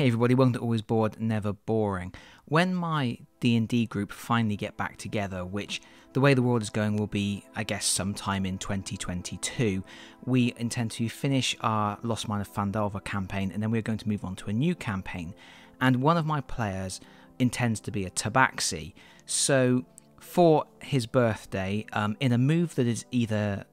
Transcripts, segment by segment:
Hey everybody, welcome to Always Board, Never Boring. When my D&D group finally get back together, which the way the world is going will be, I guess, sometime in 2022, we intend to finish our Lost Mine of Phandelver campaign and then we're going to move on to a new campaign. And one of my players intends to be a tabaxi. So for his birthday, um, in a move that is either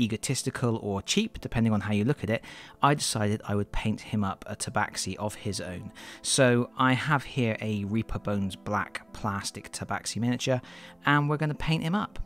egotistical or cheap, depending on how you look at it, I decided I would paint him up a tabaxi of his own. So I have here a Reaper Bones black plastic tabaxi miniature, and we're going to paint him up.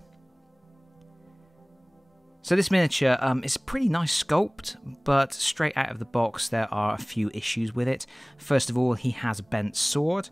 So this miniature um, is pretty nice sculpt, but straight out of the box there are a few issues with it. First of all, he has a bent sword.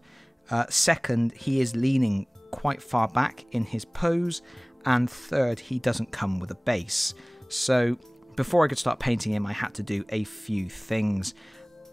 Uh, second, he is leaning quite far back in his pose. And third, he doesn't come with a base. So before I could start painting him, I had to do a few things.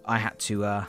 I had to uh,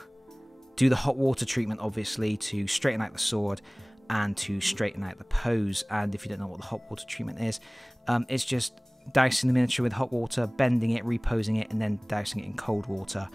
do the hot water treatment, obviously, to straighten out the sword and to straighten out the pose. And if you don't know what the hot water treatment is, um, it's just dousing the miniature with hot water, bending it, reposing it, and then dousing it in cold water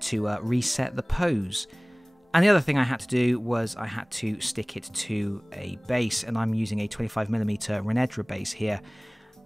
to uh, reset the pose. And the other thing I had to do was I had to stick it to a base, and I'm using a 25mm Renedra base here.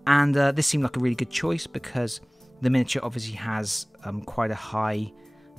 And uh, this seemed like a really good choice because the miniature obviously has um, quite a high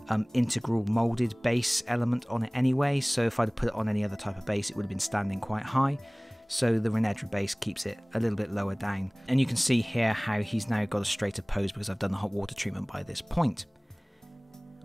um, integral molded base element on it anyway. So if I'd put it on any other type of base, it would have been standing quite high. So the Renedra base keeps it a little bit lower down. And you can see here how he's now got a straighter pose because I've done the hot water treatment by this point.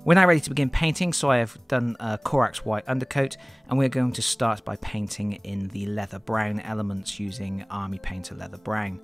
We're now ready to begin painting, so I have done a Corax white undercoat, and we're going to start by painting in the leather brown elements using Army Painter Leather Brown.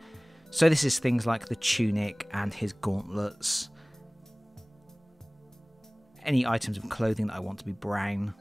So this is things like the tunic and his gauntlets. Any items of clothing that I want to be brown.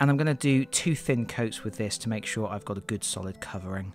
And I'm going to do two thin coats with this to make sure I've got a good solid covering.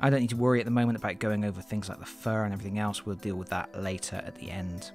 I don't need to worry at the moment about going over things like the fur and everything else. We'll deal with that later at the end.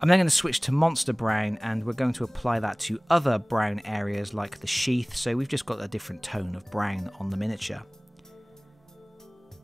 I'm then going to switch to Monster Brown and we're going to apply that to other brown areas like the sheath, so we've just got a different tone of brown on the miniature.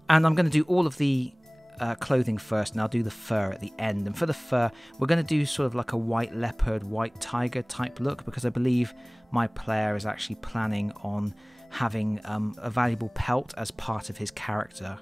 And I'm going to do all of the uh, clothing first and I'll do the fur at the end. And for the fur, we're going to do sort of like a white leopard, white tiger type look because I believe my player is actually planning on having um, a valuable pelt as part of his character.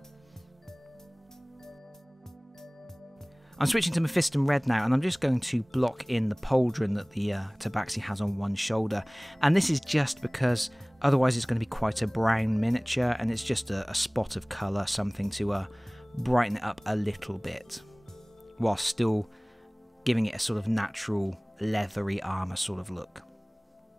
I'm switching to Mephiston Red now, and I'm just going to block in the pauldron that the uh, Tabaxi has on one shoulder. And this is just because otherwise it's going to be quite a brown miniature, and it's just a, a spot of colour, something to uh, brighten it up a little bit, while still giving it a sort of natural leathery armour sort of look.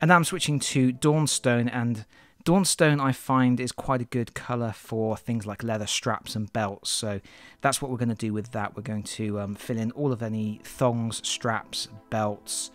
And now I'm switching to Dawnstone, and Dawnstone I find is quite a good colour for things like leather straps and belts, so that's what we're going to do with that. We're going to um, fill in all of any thongs, straps, belts,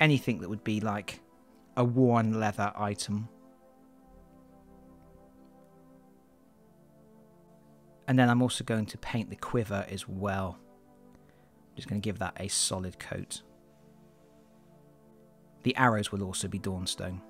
anything that would be like a worn leather item. And then I'm also going to paint the quiver as well. Just going to give that a solid coat. The arrows will also be Dawnstone.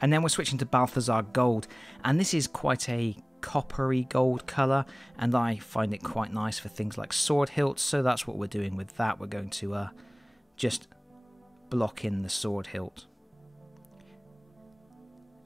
And then we're switching to Balthasar Gold, and this is quite a coppery gold colour, and I find it quite nice for things like sword hilts, so that's what we're doing with that. We're going to uh, just block in the sword hilt.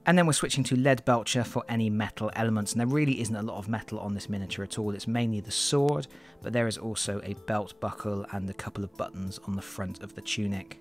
And then we're switching to Leadbelcher for any metal elements. And there really isn't a lot of metal on this miniature at all. It's mainly the sword, but there is also a belt buckle and a couple of buttons on the front of the tunic.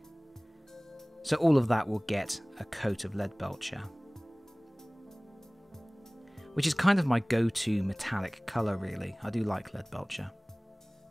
So all of that will get a coat of Leadbelcher, Which is kind of my go-to metallic colour really. I do like Leadbelcher.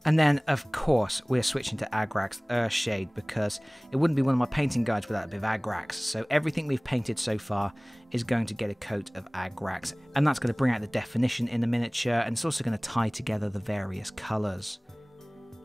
And then, of course, we're switching to Agrax Earthshade because it wouldn't be one of my painting guides without a bit of Agrax. So everything we've painted so far is going to get a coat of Agrax, and that's going to bring out the definition in the miniature, and it's also going to tie together the various colours.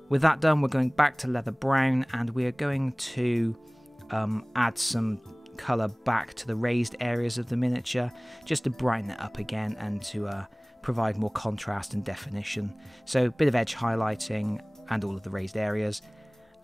With that done, we're going back to Leather Brown, and we're going to um, add some color back to the raised areas of the miniature just to brighten it up again and to uh, provide more contrast and definition. So a bit of edge highlighting and all of the raised areas.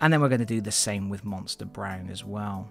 And then we're going to do the same with Monster Brown as well.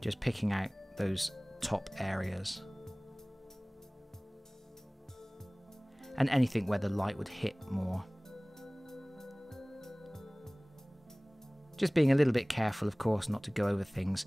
Just picking out those top areas. And anything where the light would hit Just being a little bit careful, of course, not to go over things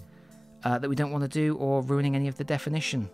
uh, that we don't want to do or ruining any of the definition.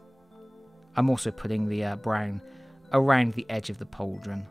I'm also putting the uh, brown around the edge of the pauldron.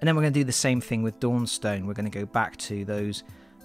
And then we're going to do the same thing with Dawnstone. We're going to go back to those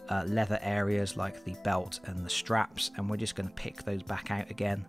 uh, leather areas like the belt and the straps, and we're just going to pick those back out again,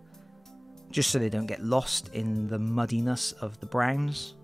just so they don't get lost in the muddiness of the browns.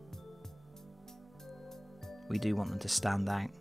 We do want them to stand out.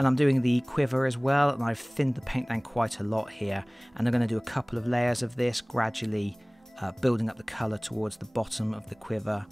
And I'm doing the quiver as well, and I've thinned the paint down quite a lot here. And I'm going to do a couple of layers of this, gradually uh, building up the colour towards the bottom of the quiver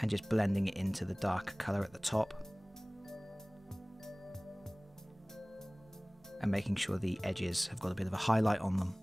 and just blending it into the darker colour at the top. And making sure the edges have got a bit of a highlight on them.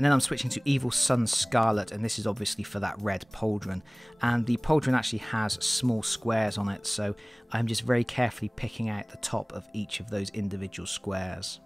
And then I'm switching to Evil Sunz Scarlet, and this is obviously for that red pauldron. And the pauldron actually has small squares on it, so I'm just very carefully picking out the top of each of those individual squares.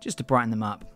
Just to brighten them up.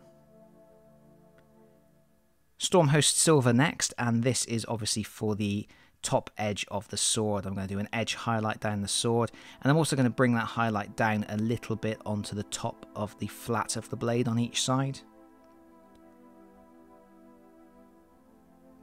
Stormhost Silver next, and this is obviously for the top edge of the sword. I'm going to do an edge highlight down the sword, and I'm also going to bring that highlight down a little bit onto the top of the flat of the blade on each side.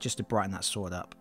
Just to brighten that sword up.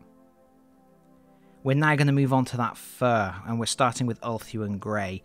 We're now going to move on to that fur, and we're starting with Ulthuan Grey.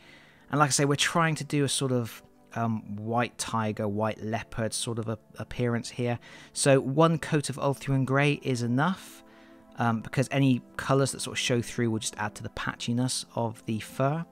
And like I say, we're trying to do a sort of um, white tiger, white leopard sort of a, appearance here. So one coat of Ulthuan Grey is enough um, because any colours that sort of show through will just add to the patchiness of the fur.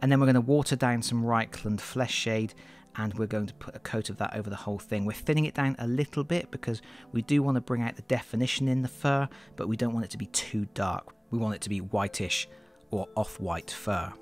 And then we're going to water down some Reikland Fleshshade and we're going to put a coat of that over the whole thing. We're thinning it down a little bit because we do want to bring out the definition in the fur, but we don't want it to be too dark. We want it to be whitish or off-white fur.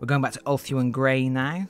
We're going back to Ulthuan Grey now.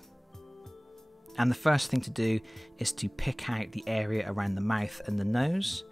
And the first thing to do is to pick out the area around the mouth and the nose.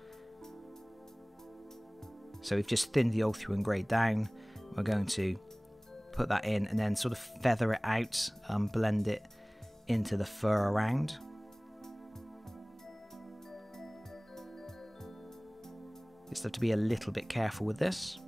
So we've just thinned the Ulthuan Grey down. We're going to put that in and then sort of feather it out, um, blend it into the fur around. Just have to be a little bit careful with this.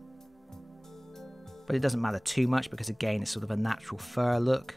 But it doesn't matter too much because again it's sort of a natural fur look.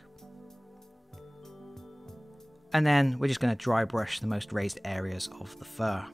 And then we're just going to dry brush the most raised areas of the fur.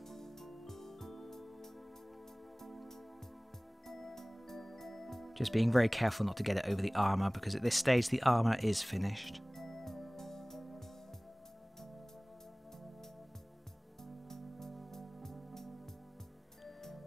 Just being very careful not to get it over the armour because at this stage the armour is finished.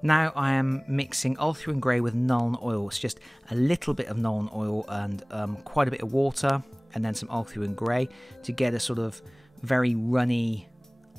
Now I am mixing Ulthuan Grey with Nuln Oil. It's just a little bit of Nuln Oil and um, quite a bit of water and then some Ulthuan Grey to get a sort of very runny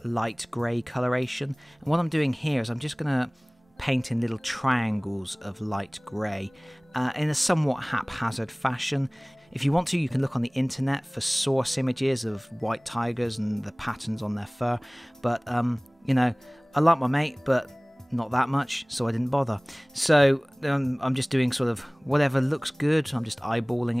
light grey coloration. And what I'm doing here is I'm just going to paint in little triangles of light grey uh, in a somewhat haphazard fashion. If you want to, you can look on the internet for source images of white tigers and the patterns on their fur. But, um, you know, I like my mate, but not that much, so I didn't bother. So um, I'm just doing sort of whatever looks good, I'm just eyeballing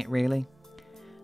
it really.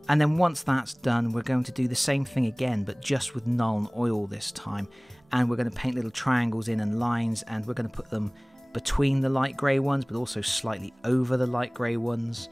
And then once that's done, we're going to do the same thing again, but just with Nuln Oil this time. And we're going to paint little triangles in and lines, and we're going to put them between the light grey ones, but also slightly over the light grey ones,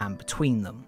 and between them.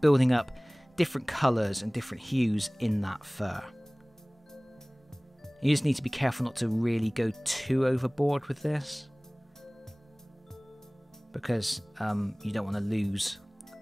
Building up different colours and different hues in that fur. You just need to be careful not to really go too overboard with this because um, you don't want to lose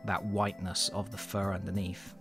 that whiteness of the fur underneath.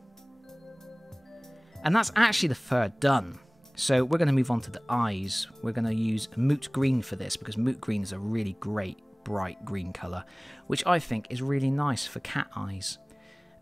And that's actually the fur done. So we're going to move on to the eyes. We're going to use moot green for this because moot green is a really great bright green colour, which I think is really nice for cat eyes.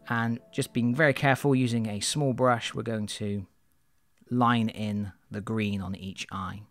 And just being very careful using a small brush, we're going to line in the green on each eye.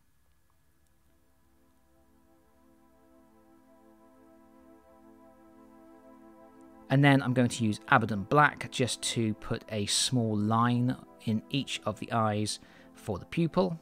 And then I'm going to use Abaddon Black just to put a small line in each of the eyes for the pupil.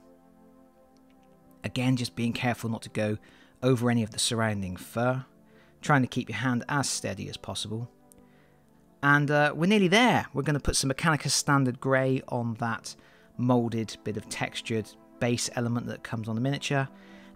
Again, just being careful not to go over any of the surrounding fur, trying to keep your hand as steady as possible. And uh, we're nearly there. We're going to put some Mechanicus Standard Grey on that moulded bit of textured base element that comes on the miniature.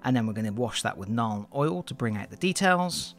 And then we're going to wash that with Nuln Oil to bring out the details.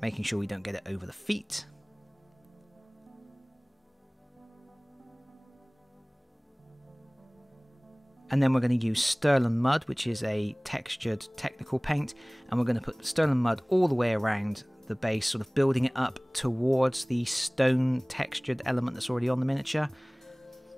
Making sure we don't get it over the feet. and then we're going to use Stirland Mud, which is a textured technical paint, and we're going to put Stirland Mud all the way around the base, sort of building it up towards the stone textured element that's already on the miniature.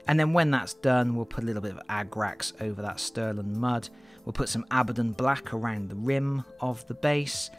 And then when that's done, we'll put a little bit of Agrax over that Stirland Mud. We'll put some Abaddon Black around the rim of the base,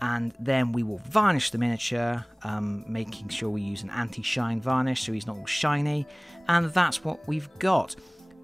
and then we will varnish the miniature, um, making sure we use an anti-shine varnish so he's not all shiny, and that's what we've got.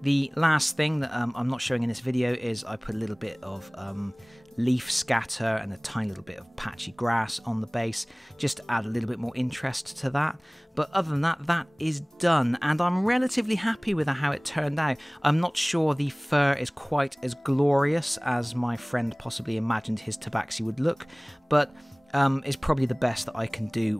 The last thing that um, I'm not showing in this video is I put a little bit of um, leaf scatter and a tiny little bit of patchy grass on the base just to add a little bit more interest to that. But other than that, that is done and I'm relatively happy with how it turned out. I'm not sure the fur is quite as glorious as my friend possibly imagined his tabaxi would look, but um, probably the best that I can do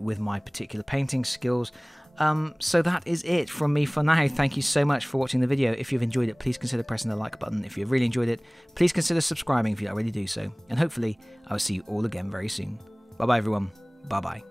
with my particular painting skills. Um, so that is it from me for now. Thank you so much for watching the video. If you've enjoyed it, please consider pressing the like button. If you've really enjoyed it, please consider subscribing if you already do so. And hopefully, I will see you all again very soon. Bye bye, everyone. Bye bye.